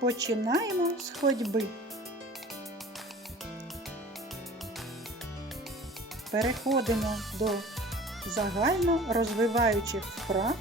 Починаємо з ходьби. Переходимо до загально розвиваючих вправ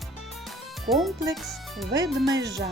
комплекс ведмежа.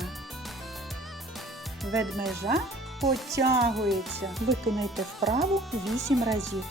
Ведмежа потягується. Виконайте вправу 8 разів.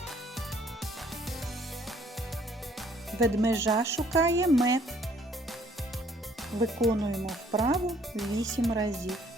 Ведмежа шукає мед. Виконуємо вправу 8 разів.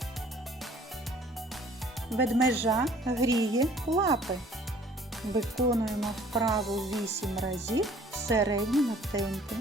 Ведмежа гріє лапи. Виконуємо вправу 8 разів в середньому темпі.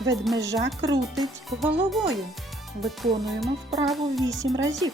Ведмежа крутить головою. Виконуємо вправу 8 разів.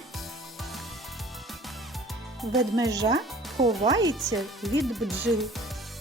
Ведмежа ховається від бджіл.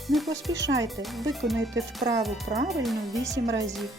Не поспішайте, виконайте вправу правильно 8 разів.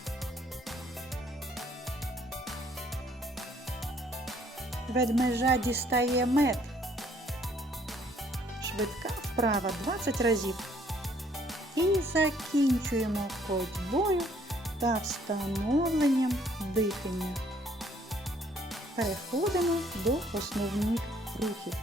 Ведмежа дістає мед. Швидка вправа 20 разів. І закінчуємо ходьбою та встановленням дихання. Переходимо до основних рухів.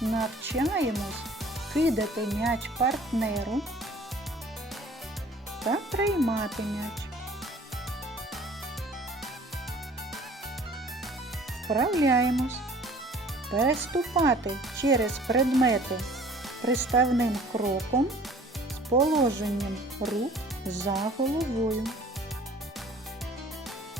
Навчаємось кидати м'яч партнеру та приймати м'яч. Вправляємось. Переступати через предмети приставним кроком з положенням рук за головою.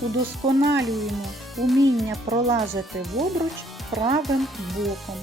Удосконалюємо уміння пролазити в обруч правим боком.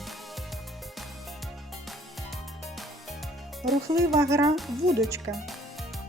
Рухлива гра вудочка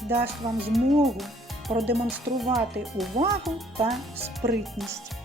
дасть вам змогу продемонструвати увагу та спритність.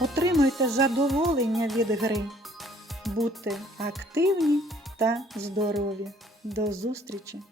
Отримуйте задоволення від гри. Будьте активні та здорові. До зустрічі!